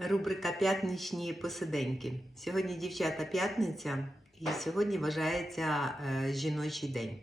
Рубрика П'ятничні посиденьки. Сьогодні дівчата п'ятниця і сьогодні вважається е, жіночий день.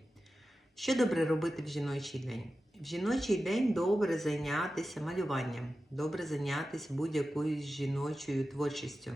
Що добре робити в жіночий день? В жіночий день добре зайнятися малюванням, добре зайнятися будь-якою жіночою творчістю.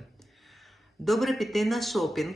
Добре піти на шопінг,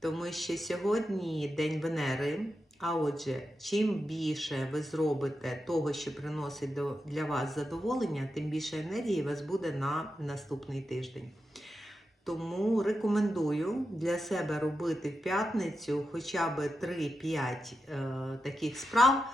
тому що сьогодні День Венери. А отже, чим більше ви зробите того, що приносить для вас задоволення, тим більше енергії вас буде на наступний тиждень. Тому рекомендую для себе робити в п'ятницю хоча б 3-5 е, таких справ,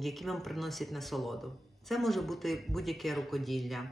які вам приносять насолоду. Це може бути будь-яке рукоділля.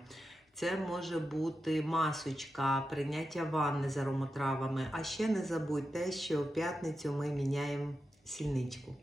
Це може бути масочка, прийняття ванни з аромотравами. А ще не забудьте, що в п'ятницю ми міняємо сільничку.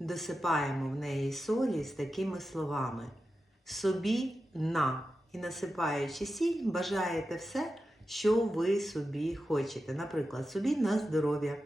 Досипаємо в неї солі з такими словами: собі на. І насипаючи сіль, бажаєте все, що ви собі хочете. Наприклад, собі на здоров'я,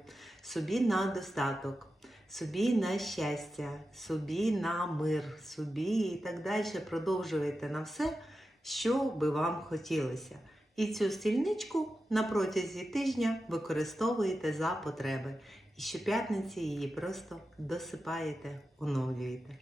собі на достаток, собі на щастя, собі на мир, собі і так далі. Продовжуєте на все, що би вам хотілося. І цю стільничку на протязі тижня використовуєте за потреби. І щоп'ятниці її просто досипаєте, оновлюєте.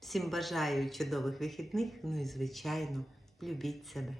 Всім бажаю чудових вихідних, ну і звичайно, любіть себе.